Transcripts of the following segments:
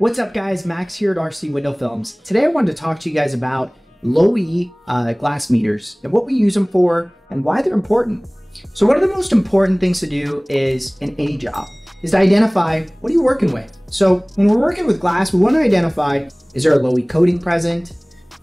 What's up guys, Max here at RC Window Films. Today I wanted to talk to you guys about low E uh, glass meters and what we use them for and why they're important. So one of the most important things to do is in any job is to identify what are you working with. So when we're working with glass, we want to identify is there a low E coating present?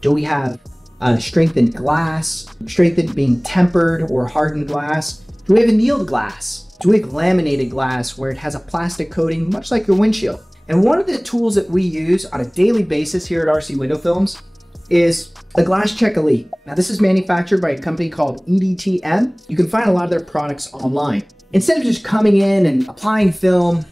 Do we have uh, strengthened glass, strengthened being tempered or hardened glass? Do we have annealed glass? Do we have laminated glass where it has a plastic coating much like your windshield? And one of the tools that we use on a daily basis here at RC Window Films is the Glass-Chek Elite. Now this is manufactured by a company called EDTM. You can find a lot of their products online. Instead of just coming in and applying film,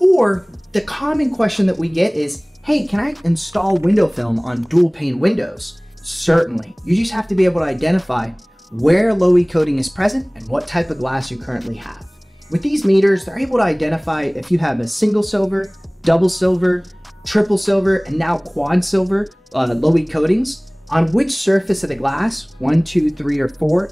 or the common question that we get is, hey, can I install window film on dual pane windows? Certainly. You just have to be able to identify where low E coating is present and what type of glass you currently have. With these meters, they're able to identify if you have a single silver, double silver, triple silver, and now quad silver uh, low E coatings on which surface of the glass, one, two, three, or four,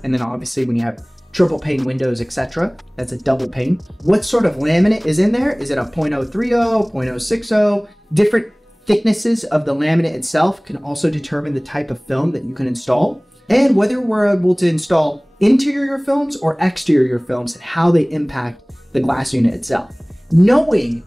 and then obviously when you have triple pane windows, etc. That's a double pane. What sort of laminate is in there? Is it a 0.030, 0.060? Different thicknesses of the laminate itself can also determine the type of film that you can install and whether we're able to install interior films or exterior films and how they impact the glass unit itself. Knowing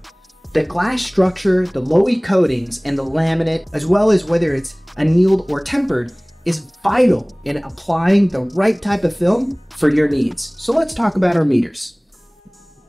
the glass structure, the low E coatings, and the laminate, as well as whether it's annealed or tempered, is vital in applying the right type of film for your needs. So let's talk about our meters.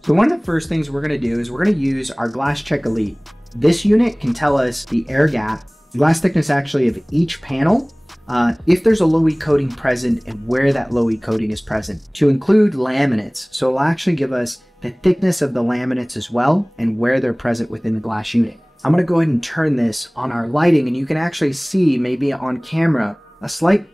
So one of the first things we're gonna do is we're gonna use our Glass-Chek Elite. This unit can tell us the air gap, the glass thickness actually of each panel, uh, if there's a low E coating present and where that low E coating is present, to include laminates. So it'll actually give us the thickness of the laminates as well, and where they're present within the glass unit. I'm gonna go ahead and turn this on our lighting and you can actually see maybe on camera a slight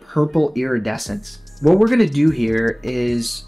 purple iridescence. What we're gonna do here is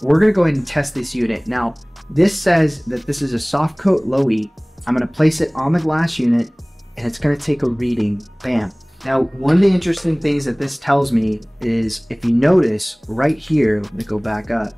we're gonna go ahead and test this unit. Now, this says that this is a soft coat low E. I'm gonna place it on the glass unit and it's gonna take a reading, bam. Now, one of the interesting things that this tells me is if you notice right here, let me go back up,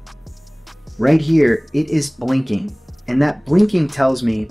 right here, it is blinking. And that blinking tells me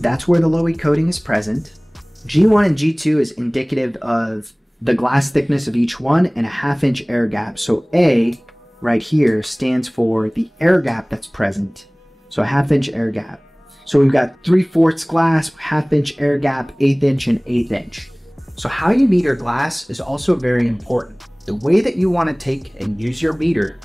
that's where the low E coating is present. G1 and G2 is indicative of the glass thickness of each one and a half inch air gap. So A right here stands for the air gap that's present. So a half inch air gap. So we've got 3 fourths glass, half inch air gap, eighth inch and eighth inch. So how you meter glass is also very important. The way that you want to take and use your meter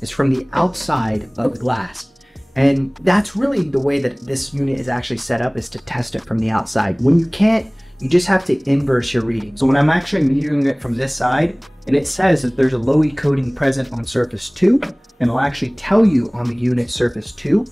is from the outside of the glass. And that's really the way that this unit is actually set up is to test it from the outside. When you can't, you just have to inverse your reading. So when I'm actually metering it from this side, and it says that there's a low E coating present on surface 2, and it'll actually tell you on the unit surface 2,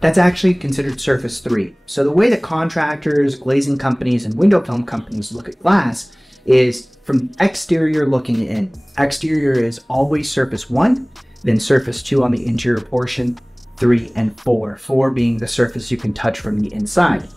that's actually considered surface 3. So the way that contractors, glazing companies, and window film companies look at glass is from exterior looking in. Exterior is always surface 1, then surface 2 on the interior portion, 3 and 4, 4 being the surface you can touch from the inside.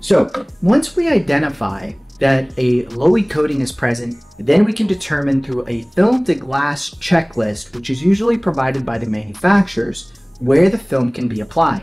So once we identify that a low E coating is present, then we can determine through a film to glass checklist, which is usually provided by the manufacturers, where the film can be applied.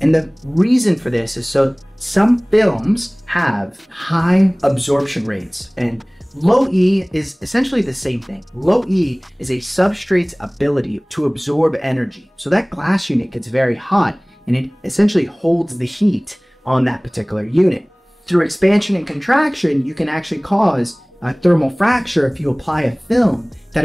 And the reason for this is so some films have high absorption rates and Low E is essentially the same thing. Low E is a substrate's ability to absorb energy. So that glass unit gets very hot and it essentially holds the heat on that particular unit. Through expansion and contraction, you can actually cause a thermal fracture if you apply a film that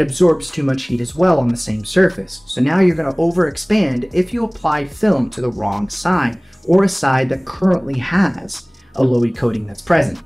absorbs too much heat as well on the same surface. So now you're going to overexpand if you apply film to the wrong side or a side that currently has a low E coating that's present.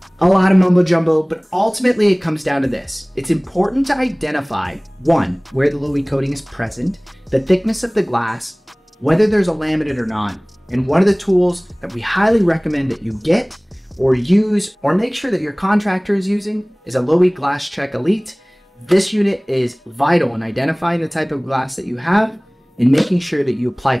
A lot of mumbo jumbo, but ultimately it comes down to this. It's important to identify one, where the low E coating is present, the thickness of the glass, whether there's a laminate or not. And one of the tools that we highly recommend that you get or use or make sure that your contractor is using is a low E Glass-Chek Elite. This unit is vital in identifying the type of glass that you have and making sure that you apply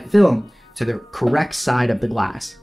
film to the correct side of the glass.